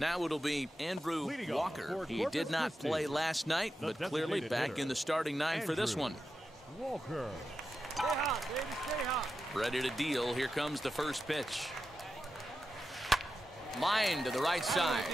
Now it'll be Andrew Leading Walker. He did not Christi, play last night, but clearly back hitter, in the starting nine for this one. Walker. Ready to deal. Here comes the first pitch. Line to the right side.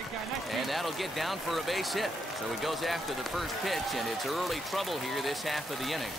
And that'll get down for a base hit. So he goes after the first pitch, and it's early trouble here this half of the inning.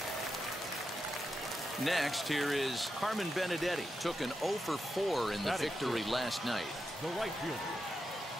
Next, here is Carmen Benedetti. Took an 0 for 4 in the victory last night. The right fielder.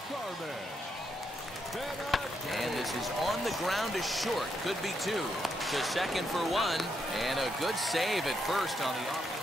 Carmen. Benedetti. And this is on the ground is short. Could be two. To second for one. And a good save at first on the off.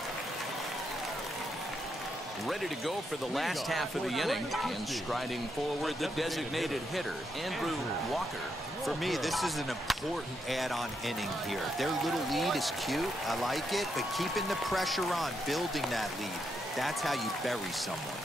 Ready to go for the last half of the inning. And striding forward, the designated hitter, Andrew Walker. For me, this is an important add-on inning here. Their little lead is cute. I like it. But keeping the pressure on, building that lead, that's how you bury someone.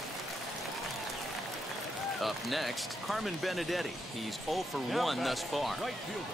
Up next, Carmen Benedetti. He's 0 for 1 thus far. Right fielder.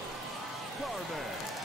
Carmen.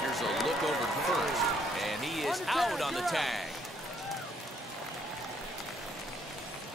Here's a look over first. And he is out on the tag.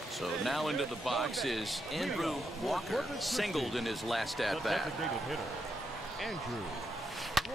So now into the box is Andrew Walker. Singled in his last at bat. Andrew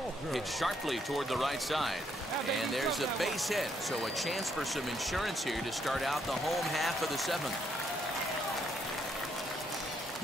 Walker. Hit sharply toward the right side. And there's a base hit. So a chance for some insurance here to start out the home half of the seventh.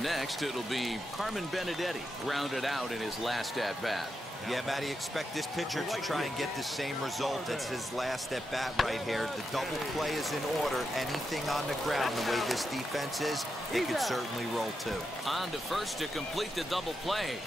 Next, it'll be Carmen Benedetti, grounded out in his last at bat. Yeah, Matty, expect this pitcher to try and get the same result. as his last at bat right here. The double play is in order. Anything on the ground, the way this defense is, they could certainly roll too. On to first to complete the double play.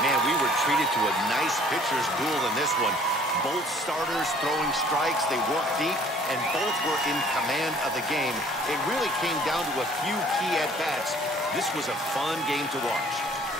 Man, we were treated to a nice pitcher's duel in this one. Both starters throwing strikes. They worked deep, and both were in command of the game. It really came down to a few key at-bats. This was a fun game to watch.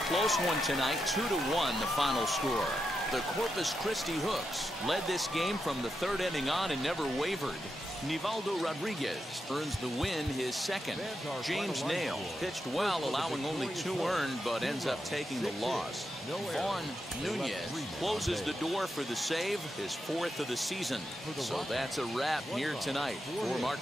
Close one tonight, 2 to 1 the final score. The Corpus Christi Hooks led this game from the third inning on and never wavered. Nivaldo Rodriguez earns the win, his second. James Naile pitched well, allowing only two earned, but ends up taking the loss. Vaughn Nunez closes the door for the save, his fourth of the season. So that's a wrap here tonight. For Mark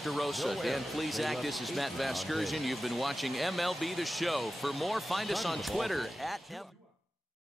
DeRosa, Dan Plesac, this is Matt Vasgersian. You've been watching MLB The Show. For more, find us on Twitter at M